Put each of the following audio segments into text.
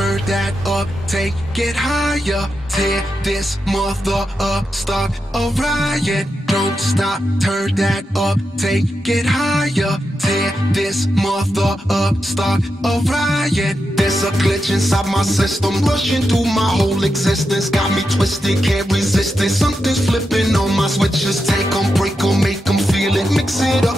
turn that up, take it higher. Tear this mother up, start a riot. Don't stop, turn that up, take it higher. Tear this mother up, start a riot. There's a glitch inside my system, rushing through my whole existence. Got me twisted, can't resist it. Something's flipping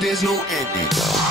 there's no ending.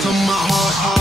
to my heart.